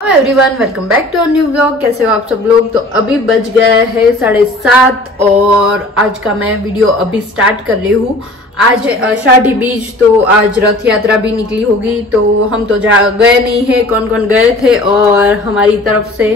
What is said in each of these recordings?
Everyone welcome back to our new blog कैसे हो आप सब लोग? तो अभी बज गया है साढ़े सात और आज का मैं वीडियो अभी स्टार्ट कर रही हूँ। आज शादी बीच तो आज रथ यात्रा भी निकली होगी। तो हम तो जा गए नहीं है कौन कौन गए थे और हमारी तरफ़ से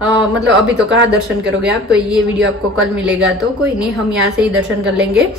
अ, मतलब अभी तो कहाँ दर्शन करोगे आप? तो ये वीडियो आपको कल मिलेगा तो कोई नहीं हम यहाँ से ही दर्शन कर लेंगे।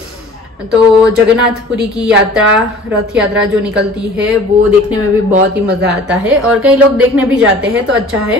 तो जगन्नाथपुरी की यात्रा रथ यात्रा जो निकलती है वो देखने में भी बहुत ही मज़ा आता है और कई लोग देखने भी जाते हैं तो अच्छा है।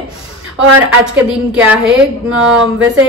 और आज के दिन क्या है? वैसे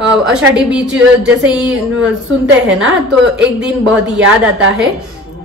अ, आषाढ़ी बीच जैसे ही सुनते हैं ना तो एक दिन बहुत ही याद आता है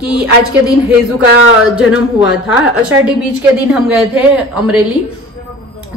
कि आज के दिन हेजू का जन्म हुआ था। आषाढ़ी बीच के दिन हम गए थे अमरेली।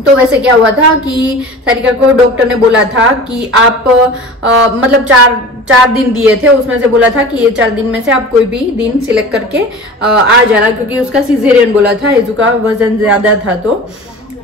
तो वैसे क्या हुआ था कि सारिका को डॉक्टर ने बोला था कि आप अ, मतलब चार चार दिन दिए थे उसमें से बोला था कि ये चार दिन में से आप कोई भी दिन सिलेक्ट करके अ, आ जाना क्योंकि उसका सिजेरियन बोला था हेजू का वज़न ज़्यादा था तो।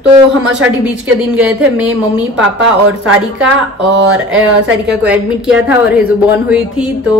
तो हम आषाढ़ी बीच के दिन गए थे मैं मम्मी पापा और सारिका और सारिका को एडमिट किया था और हेजू बॉर्न हुई थी तो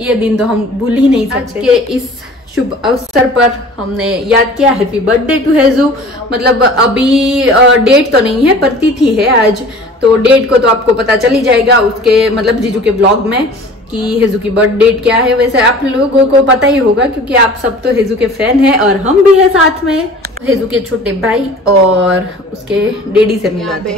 ये दिन तो हम भूल ही नहीं सकते। इस शुभ अवसर पर हमने याद किया हैप्पी बर्थडे टू हेजू मतलब अभी डेट तो नहीं है, पर तिथि है आज। तो डेट को तो आपको पता चल ही जाएगा उसके मतलब जीजू के ब्लॉग में, कि हेजू की बर्थ डेट क्या है। वैसे आप लोगों को पता ही होगा, क्योंकि आप सब तो हेजू के फ़ैन हैं और हम भी हैं साथ में। हेजू के छोटे भाई और उसके डेडी से मिलाते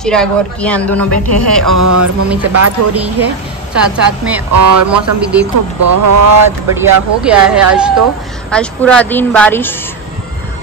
चिराग और कियान दोनों बैठे हैं और मम्मी से बात हो रही है। साथ साथ में और मौसम भी देखो बहुत बढ़िया हो गया है आज तो आज पूरा दिन बारिश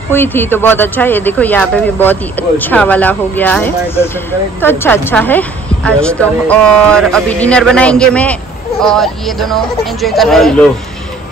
हुई थी तो बहुत अच्छा है ये देखो यहाँ पे भी बहुत ही अच्छा वाला हो गया है तो अच्छा अच्छा है आज तो और अभी डिनर बनाएंगे मैं और ये दोनों एंजॉय कर रहे हैं હેલો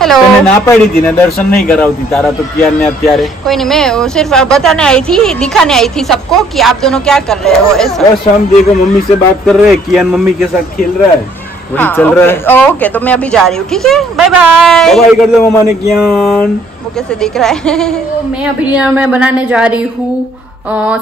हेलो તને ના પાડી હતી ને દર્શન નહીં કરાવતી તારા તો ક્યાં ને અત્યારે कोई नहीं मैं वो सिर्फ बताने आई थी दिखाने आई थी सबको कि आप दोनों क्या कर रहे हो ऐसा बस हम देखो मम्मी से बात कर रहे हैं कियान मम्मी के साथ खेल रहा है वही हाँ, चल रहा है। ओके, तो मैं अभी जा रही हूँ ठीक है? बाय बाय बाय कर दो मम्मा ने कियान वो कैसे देख रहा है? तो मैं अभी यहाँ मैं बनाने जा रही हूँ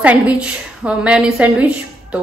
सैंडविच मैंने सैंडविच तो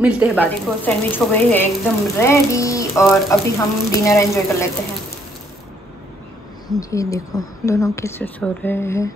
मिलते हैं बाद देखो सैंडविच हो गई है एकदम रेडी और अभी हम डिनर एंजॉय कर लेते हैं। ये देखो दोनों कैसे सो रहे हैं।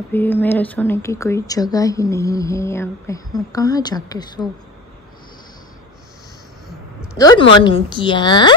अभी मेरे सोने की कोई जगह ही नहीं है यहाँ पे। मैं कहाँ जाके सो गुड मॉर्निंग कियान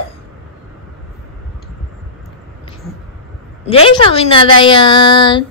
जय स्वामी स्वामीनारायण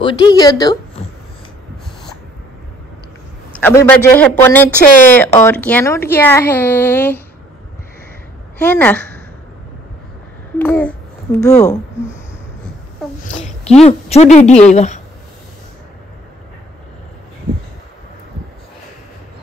उठी गयो तू अभी बजे है पौने छः और कियान उठ गया है है ना वो क्यों जो डैडी आएगा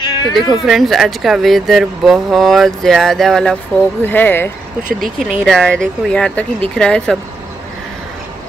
तो देखो फ्रेंड्स आज का वेदर बहुत ज़्यादा वाला फोग है। कुछ दिख ही नहीं रहा है। देखो, यहाँ तक ही दिख रहा है सब।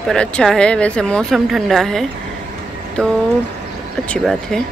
पर अच्छा है, वैसे मौसम ठंडा है। तो अच्छी बात है।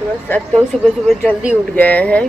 बस आज तो सुबह सुबह जल्दी उठ गए हैं।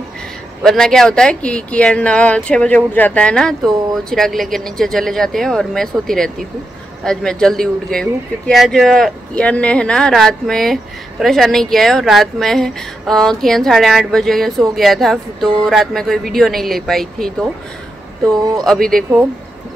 वरना क्या होता है कि किरण छः बजे उठ जाता है ना तो चिराग लेके नीचे चले जाते हैं और मैं सोती रहती हूँ। आज मैं जल्दी उठ गई हूँ क्योंकि आज किरण ने है ना रात में परेशान नहीं किया है और रात में किरण साढ़े आठ बजे सो गया था तो रात में कोई वीडियो नहीं ले पाई थी तो। तो अभी देखो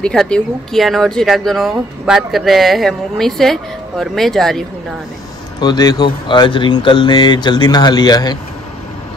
दिखाती हूँ कियान और चिराग दोनों बात कर रहे हैं मम्मी से और मैं जा रही हूँ नहाने। तो देखो आज रिंकल ने जल्दी नहा लिया है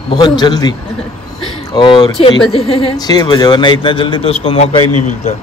बहुत जल्दी। और छः बजे। छह बजे वरना इतना जल्दी तो उसको मौका ही नहीं मिलता।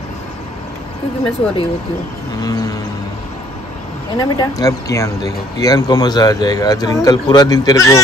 क्योंकि मैं सो रही होती हूँ। है ना बेटा? अब कियान देखो कियान को मज़ा आ जाएगा। आज रिंकल पूरा दिन तेरे को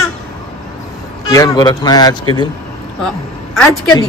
कियान को रखना है आज के दिन। हाँ, आज के दिन?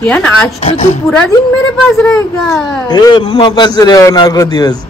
कियान आज तो तू पूरा दिन मेरे पास रहेगा। ए मम्मा पास रहो ना आखो दिवस।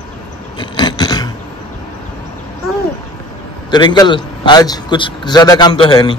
तो रिंकल आज कुछ ज़्यादा काम तो है नहीं।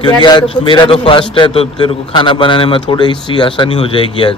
क्योंकि आज तो मेरा तो फास्ट है तो तेरे को खाना बनाने में थोड़ी सी आसानी हो जाएगी आज।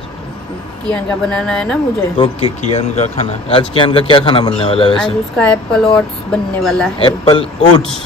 कियान का बनाना है ना मुझे। ओके कियान का खाना। आज कियान का क्या खाना बनने वाला है आज उसका एप्पल ओट्स बनने वाला है। Apple oats?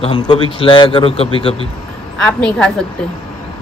तो हमको भी खिलाया करो कभी कभी आप नहीं खा सकते।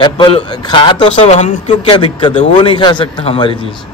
एप्पल खा तो सब हम क्यों क्या दिक्कत है? वो नहीं खा सकता हमारी चीज़।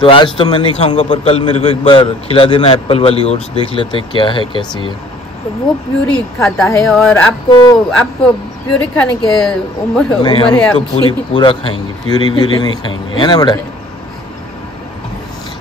तो आज तो मैं नहीं खाऊँगा पर कल मेरे को एक बार खिला देना एप्पल वाली ओट्स देख लेते हैं क्या है कैसी है। वो प्यूरी खाता है और आपको आप प्यूरी खाने के उम्र उम्र है हम तो पूरी पूरा खाएँगे प्यूरी व्यूरी नहीं खाएँगे है ना बेटा?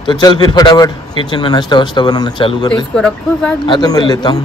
तो चल फिर फटाफट किचन में नाश्ता वास्ता बनाना चालू कर तो दे। इसको रखो बाद में हाँ तो मैं लेता हूँ।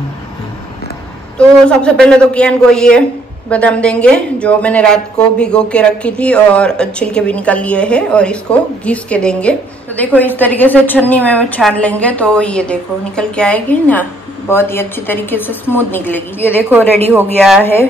तो सबसे पहले तो कियान को ये बादाम देंगे जो मैंने रात को भिगो के रखी थी और छिलके भी निकाल लिए हैं और इसको घिस के देंगे। तो देखो इस तरीके से छन्नी में छाड़ लेंगे तो ये देखो निकल के आएगी ना? बहुत ही अच्छी तरीके से स्मूथ निकलेगी। ये देखो रेडी हो गया है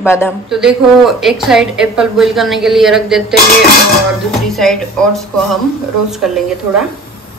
बादाम। तो देखो, एक साइड एप्पल बॉईल करने के लिए रख देते हैं और दूसरी साइड ओट्स को हम रोस्ट कर लेंगे थोड़ा।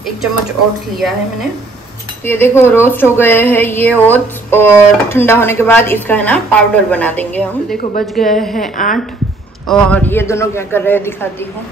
एक चम्मच ओट्स लिया है मैंने। तो ये देखो रोस्ट हो गए हैं ये ओट्स और ठंडा होने के बाद इसका है ना पाउडर बना देंगे हम। तो देखो बच गए हैं आठ और ये दोनों क्या कर रहे हैं, दिखाती हूँ।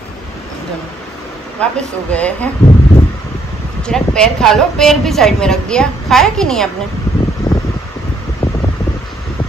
वापस हो गए हैं। जरा पैर खा लो पैर भी साइड में रख दिया खाया कि नहीं आपने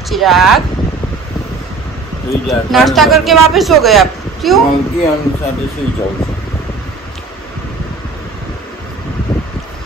चिराग નાસ્તા કરકે વાપસ हो गए आप क्यों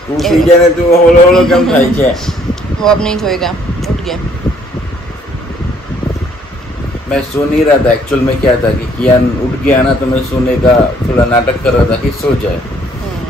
તું સુઈ જાય ને તું હોલો હોલો કેમ થાય છે वो अब नहीं सोएगा उठ गया मैं सो नहीं रहा था एक्चुअल में क्या था कि कियान उठ गया ना तो मैं सोने का थोड़ा नाटक कर रहा था कि सो जाए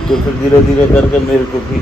तो फिर धीरे धीरे करके मेरे को भी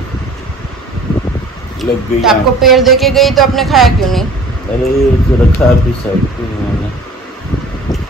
लग गई तो आपको पेड़ दे के गई तो आपने खाया क्यों नहीं अरे ये रखा अभी साइड पे मैंने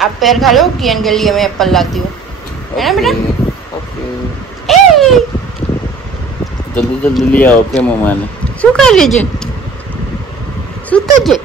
आप पैर खा लो कियन के लिए मैं एप्पल लाती हूँ है ना बेटा ओके ए, जल्दी जल्दी लिया ओके मम्मा ने શું કરે છે સૂતો છે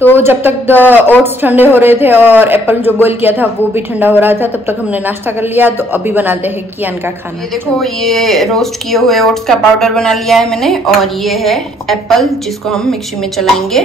तो जब तक ओट्स ठंडे हो रहे थे और एप्पल जो बॉईल किया था वो भी ठंडा हो रहा था तब तक हमने नाश्ता कर लिया। तो अभी बनाते हैं कियान का खाना। ये देखो ये रोस्ट किए हुए ओट्स का पाउडर बना लिया है मैंने और ये है एप्पल जिसको हम मिक्सी में चलाएँगे।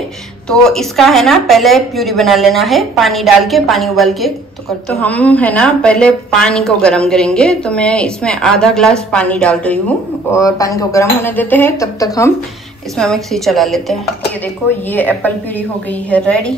तो इसका है ना पहले प्यूरी बना लेना है पानी डाल के पानी उबाल के तो कर तो हम है ना पहले पानी को गर्म करेंगे। तो मैं इसमें आधा ग्लास पानी डाल रही हूँ और पानी को गर्म होने देते हैं तब तक हम इसमें हम मिक्सी चला लेते हैं। ये देखो, ये एप्पल प्यूरी हो गई है रेडी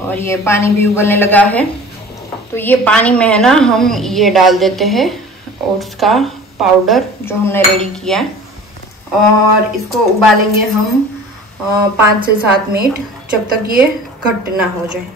और ये पानी भी उबलने लगा है। तो ये पानी में है ना, हम ये डाल देते हैं ओट्स का पाउडर जो हमने रेडी किया है। और इसको उबालेंगे हम पाँच से सात मिनट जब तक ये घट ना हो जाए।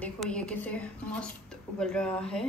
देखो, ये कैसे मस्त उबल रहा है।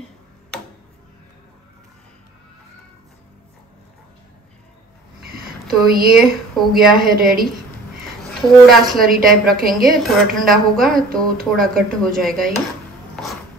तो ये हो गया है रेडी थोड़ा स्लरी टाइप रखेंगे, थोड़ा ठंडा होगा तो थोड़ा कट हो जाएगा ये.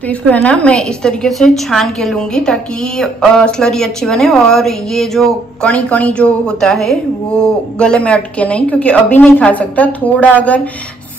तो इसको है ना मैं इस तरीके से छान के लूँगी ताकि स्लरी अच्छी बने और ये जो कणी कणी जो होता है, वो गले में अटके नहीं, क्योंकि अभी नहीं खा सकता. थोड़ा अगर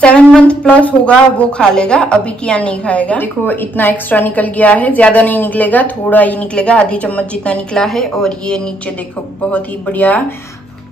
सेवन मंथ प्लस होगा, वो खा लेगा, अभी किया नहीं खाएगा. देखो, इतना एक्स्ट्रा निकल गया है, ज़्यादा नहीं निकलेगा, थोड़ा ही निकलेगा, आधी चम्मच जितना निकला है और ये नीचे देखो, बहुत ही बढ़िया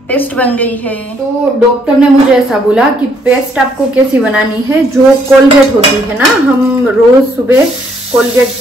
पेस्ट बन गई है। तो डॉक्टर ने मुझे ऐसा बोला कि पेस्ट आपको कैसी बनानी है जो कोलगेट होती है ना हम रोज सुबह कोलगेट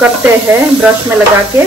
करते हैं ब्रश में लगा के।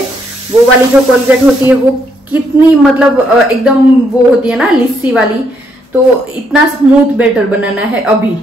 वो वाली जो कोलगेट होती है वो कितनी मतलब एकदम वो होती है ना लिस्सी वाली। तो इतना स्मूथ बैटर बनाना है अभी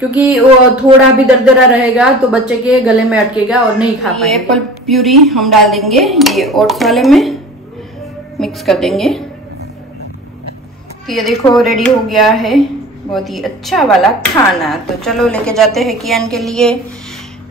क्योंकि वो थोड़ा भी दरदरा रहेगा तो बच्चे के गले में अटकेगा और नहीं खा पाएँगे। एप्पल प्यूरी हम डाल देंगे ये ओट्स वाले में मिक्स कर देंगे। तो ये देखो रेडी हो गया है बहुत ही अच्छा वाला खाना तो चलो लेके जाते हैं कियान के लिए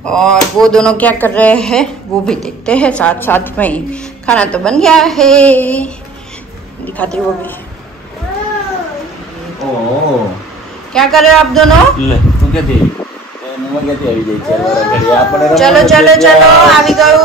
और वो दोनों क्या कर रहे हैं वो भी देखते हैं साथ साथ में ही खाना तो बन गया है दिखाती हूँ वो भी ઓહો क्या कर रहे हो आप दोनों લે તું ક્યાંથી મમ્મા ક્યાંથી આવી જાય ચાર વાળા ઘડી આપણે चलो चलो चलो આવી ગયું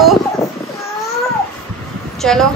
ચલો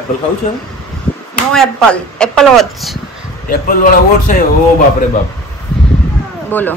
એપલ ખાવું છે નો એપલ એપલ ઓટ્સ એપલ વાળા ઓટ્સ છે ઓ બાપ રે બાપ બોલો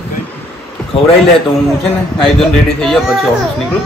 ખવડાવી લે તો હું છે ને નાઈ ધોઈને રેડી થઈ જાઉં પછી ઓફિસ નીકળું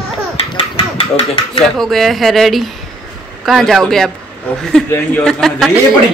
ओके क्या हो गया है रेडी कहाँ जाओगे आप ऑफिस जाएंगे और कहाँ जाएंगे ये पड़ी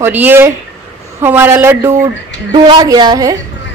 और ये हमारा लड्डू ढोड़ा गया है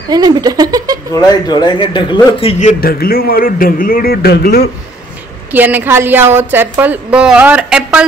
है ना बेटा જોડાઈ જોડાઈને ઢગલો થઈ ગયો ઢગલું મારું ઢગલું ઢગલું किया ने खा लिया ओट्स एप्पल और एप्पल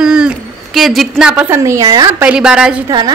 के जितना पसंद नहीं आया पहली बार आज ही था ना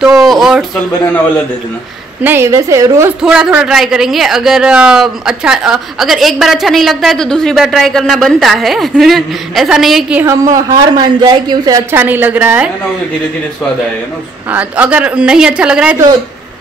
तो ओट्स कल बनाना वाला दे देना। नहीं वैसे रोज थोड़ा थोड़ा ट्राई करेंगे। अगर अच्छा अगर एक बार अच्छा नहीं लगता है तो दूसरी बार ट्राई करना बनता है। ऐसा नहीं है कि हम हार मान जाए कि उसे अच्छा नहीं लग रहा है। ना धीरे धीरे स्वाद आएगा ना हाँ तो अगर नहीं अच्छा लग रहा है तो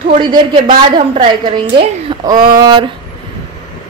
थोड़ी देर के बाद हम ट्राई करेंगे। और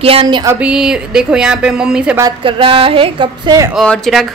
कियान अभी देखो यहाँ पे मम्मी से बात कर रहा है कब से और चिराग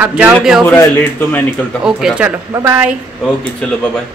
आप जाओगे लेट तो मैं निकलता हूँ ओके चलो बाय बाय ओके चलो बाय बाय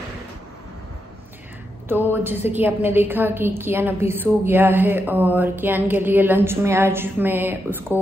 तो जैसे कि आपने देखा कि कियान अभी सो गया है और कियान के लिए लंच में आज मैं उसको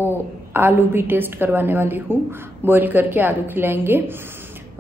आलू भी टेस्ट करवाने वाली हूँ बॉईल करके आलू खिलाएँगे।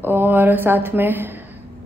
और साथ में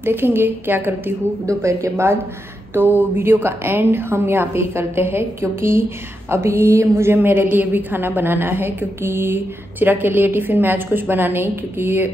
देखेंगे क्या करती हूँ दोपहर के बाद। तो वीडियो का एंड हम यहाँ पे ही करते हैं, क्योंकि अभी मुझे मेरे लिए भी खाना बनाना है, क्योंकि चिरा के लिए टिफ़िन में आज कुछ बना नहीं, क्योंकि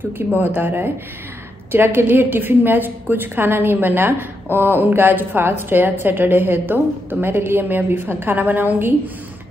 क्योंकि बहुत आ रहा है। चिरा के लिए टिफ़िन में आज कुछ खाना नहीं बना और उनका आज फास्ट है आज सैटरडे है तो तो मेरे लिए मैं अभी खाना बनाऊँगी।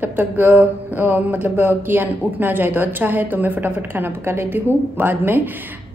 तब तक आ, मतलब कियान उठना जाए तो अच्छा है तो मैं फटाफट खाना पका लेती हूँ। बाद में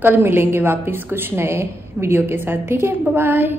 कल मिलेंगे वापस कुछ नए वीडियो के साथ ठीक है? बाय